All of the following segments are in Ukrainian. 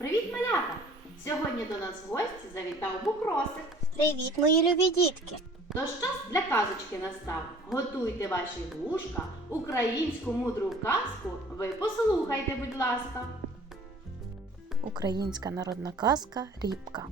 Привіт, малята! Сьогодні до нас в гості завітав Букросик. Привіт, мої любі дітки! Тож час для казочки настав. Готуйте ваші вушка, українську мудру казку. Ви послухайте, будь ласка. Українська народна казка Рібка.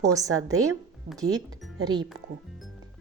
Посадив дід рібку.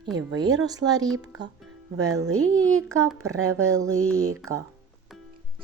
І виросла рібка велика превелика.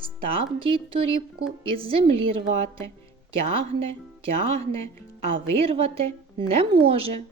Став дід ту рібку із землі рвати, тягне, тягне, а вирвати не може.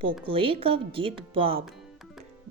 Покликав дід бабу.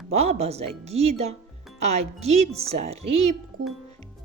Баба за діда, а дід за рібку.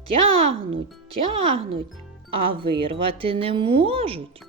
Тягнуть, тягнуть, а вирвати не можуть.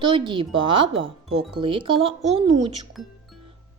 Тоді баба покликала онучку.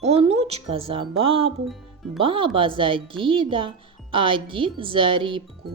Онучка за бабу, баба за діда, а дід за рібку.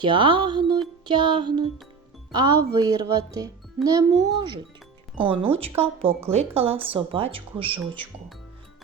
Тягнуть, тягнуть, а вирвати не можуть. Онучка покликала собачку жучку.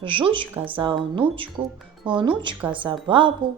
Жучка за онучку, онучка за бабу,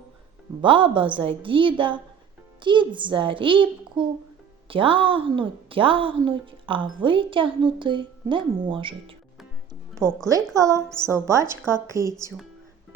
баба за діда, дід за рібку, тягнуть, тягнуть, а витягнути не можуть. Покликала собачка кицю.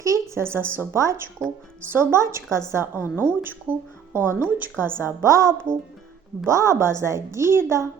Киця за собачку, собачка за онучку, онучка за бабу, баба за діда,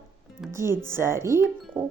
дід за рібку.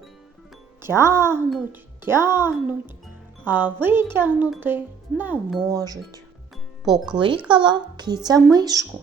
Тягнуть, тягнуть, а витягнути не можуть. Покликала киця мишку.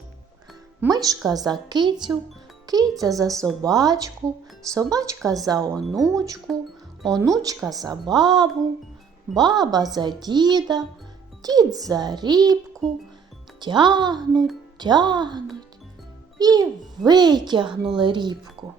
Мишка за кицю, киця за собачку, собачка за онучку, онучка за бабу, баба за діда, дід за рібку, тягнуть, тягнуть і витягнули рібку.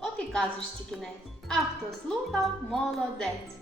От і казочці кінець. А хто слухав, молодець.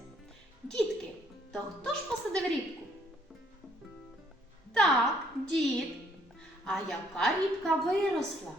Дітки, то хто ж посадив рібку? Так, дід. А яка рібка виросла?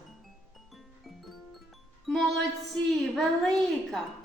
Молодці, велика.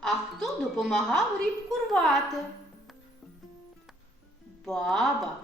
А хто допомагав рібку рвати? Баба,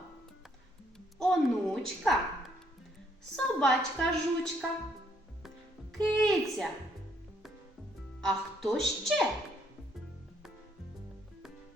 онучка, собачка жучка, киця. А хто ще?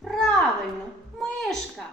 Правильно, мишка.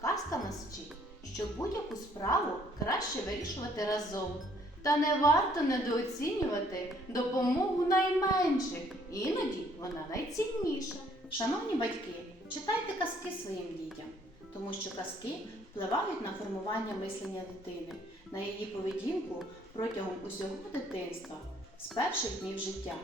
Казка нас вчить, що будь-яку справу краще вирішувати разом. Та не варто недооцінювати допомогу найменших. Іноді вона найцінніша. Шановні батьки, читайте казки своїм дітям, тому що казки впливають на формування мислення дитини, на її поведінку протягом усього дитинства, з перших днів життя.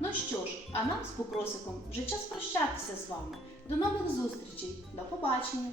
Ну що ж, а нам з Покросиком вже час прощатися з вами. До нових зустрічей. До побачення!